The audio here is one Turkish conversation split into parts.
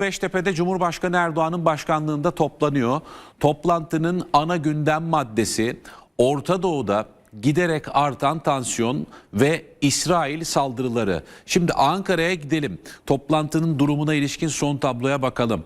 Beştepe'de Cumhurbaşkanı Erdoğan'ın başkanlığında toplanıyor. Toplantının ana gündem maddesi Orta Doğu'da giderek artan tansiyon ve İsrail saldırıları. Şimdi Ankara'ya gidelim. Toplantının durumuna ilişkin son tabloya bakalım.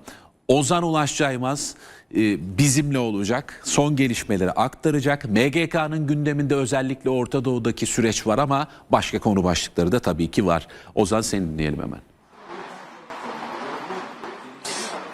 Ozan Ulaş Caymaz e, bizimle olacak. Son gelişmeleri aktaracak. MGK'nın gündeminde özellikle Orta Doğu'daki süreç var ama başka konu başlıkları da tabii ki var. Ozan seni dinleyelim hemen.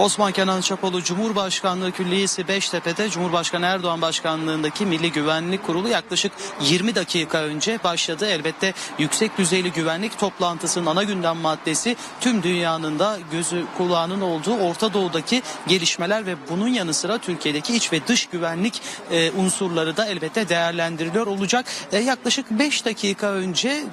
Osman Kenan Çapalı Cumhurbaşkanlığı Külliyesi Beştepe'de Cumhurbaşkanı Erdoğan Başkanlığındaki Milli Güvenlik Kurulu yaklaşık 20 dakika önce başladı. Elbette yüksek düzeyli güvenlik toplantısının ana gündem maddesi tüm dünyanın da gözü kulağının olduğu Orta Doğu'daki gelişmeler ve bunun yanı sıra Türkiye'deki iç ve dış güvenlik e, unsurları da elbette değerlendiriliyor olacak. E, yaklaşık 5 dakika önce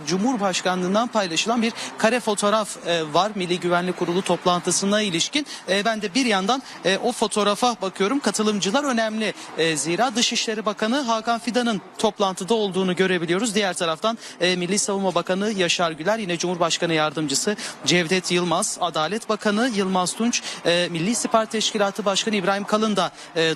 Cumhurbaşkanlığından paylaşılan bir kare fotoğraf e, var Milli Güvenlik Kurulu toplantısına ilişkin. E, ben de bir yandan e, o fotoğrafa bakıyorum. Katılımcılar önemli. E, zira Dışişleri Bakanı Hakan Fidan'ın toplantıda olduğunu görebiliyoruz. Diğer taraftan e, Milli Savunma Bakanı Yaşar Güler, yine Cumhurbaşkanı Yardımcısı Cevdet Yılmaz, Adalet Bakanı Yılmaz Tunç, e, Milli İstihbarat Teşkilatı Başkanı İbrahim Kalın da e,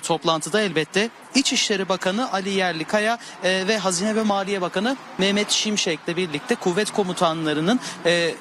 toplantıda elbette. İçişleri Bakanı Ali Yerlikaya e, ve Hazine ve Maliye Bakanı Mehmet Şimşek'le birlikte kuvvet komutanlarının e,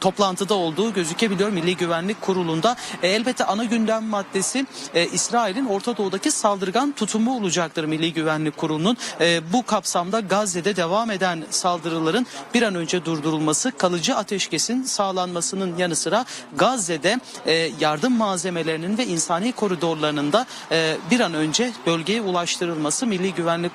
toplantıda olduğu gözükebiliyor Milli Güvenlik Kurulu'nda. E, elbette ana gündem maddesi e, İsrail'in Orta Doğu'daki saldırgan tutumu olacaktır Milli Güvenlik Kurulu'nun. E, bu kapsamda Gazze'de devam eden saldırıların bir an önce durdurulması, kalıcı ateşkesin sağlanmasının yanı sıra Gazze'de e, yardım malzemelerinin ve insani koridorlarının da e, bir an önce bölgeye ulaştırılması Milli Güvenlik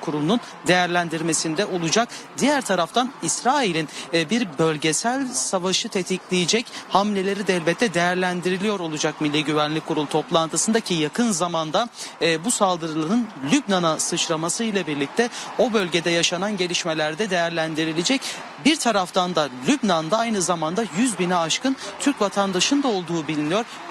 Kurulu'nun değerlendirmesinde olacak. Diğer taraftan İsrail'in e, bir bölgesel savaşı tetikleyecek hamleleri de elbette değerlendiriliyor olacak Milli Güvenlik Kurulu toplantısındaki yakın zamanda e, bu saldırıların Lübnan'a sıçraması ile birlikte o bölgede yaşanan gelişmelerde değerlendirilecek. Bir taraftan da Lübnan'da aynı zamanda 100 bine aşkın Türk vatandaşın da olduğu biliniyor.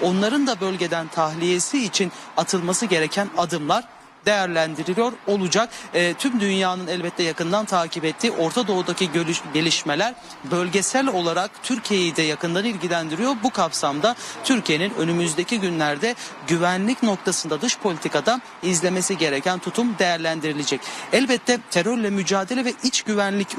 Onların da bölgeden tahliyesi için atılması gereken adımlar değerlendiriliyor olacak. E, tüm dünyanın elbette yakından takip ettiği Orta Doğu'daki gelişmeler bölgesel olarak Türkiye'yi de yakından ilgilendiriyor. Bu kapsamda Türkiye'nin önümüzdeki günlerde güvenlik noktasında dış politikada izlemesi gereken tutum değerlendirilecek. Elbette terörle mücadele ve iç güvenlik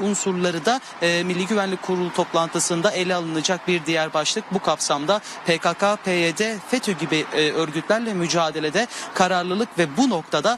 unsurları da e, Milli Güvenlik Kurulu toplantısında ele alınacak bir diğer başlık. Bu kapsamda PKK, PYD, FETÖ gibi e, örgütlerle mücadelede kararlılık ve bu noktada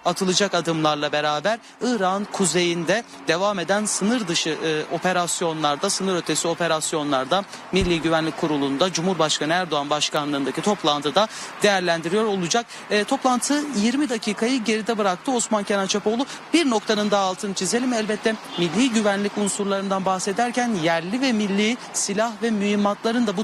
atılacak adımlarla beraber İran kuzeyinde devam eden sınır dışı e, operasyonlarda, sınır ötesi operasyonlarda Milli Güvenlik Kurulu'nda Cumhurbaşkanı Erdoğan başkanlığındaki toplantıda değerlendiriyor olacak. E, toplantı 20 dakikayı geride bıraktı Osman Kenan Çapoğlu. Bir noktanın daha altını çizelim. Elbette milli güvenlik unsurlarından bahsederken yerli ve milli silah ve mühimmatların da bu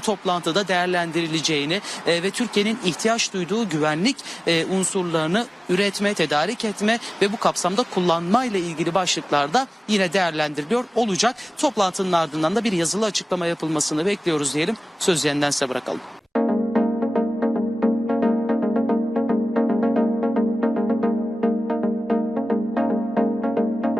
toplantıda değerlendirileceğini e, ve Türkiye'nin ihtiyaç duyduğu güvenlik e, unsurlarını üretme, tedarik etme ve bu kapsamda kullanma ile ilgili başlıklarda yine değerlendiriliyor olacak. Toplantının ardından da bir yazılı açıklama yapılmasını bekliyoruz diyelim. Söz yeniden size bırakalım.